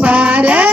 para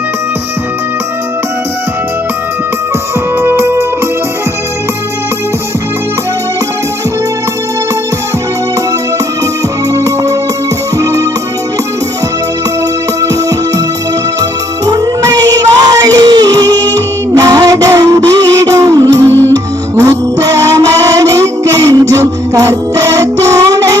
காக்கும் கர்த்த துணை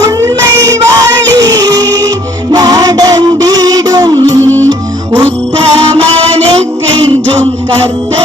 உண்மை வழி நடந்திடும். உத்தமனுக்கென்றும் கர்த்த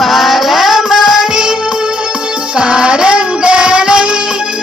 பரமனின் கரங்களை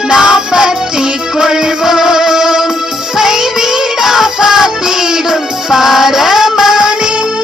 நாம் பற்றி கொள்வோம் கைவிடா காத்திடும் பரமனின்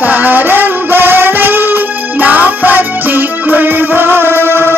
கரங்களை நாம் கொள்வோம்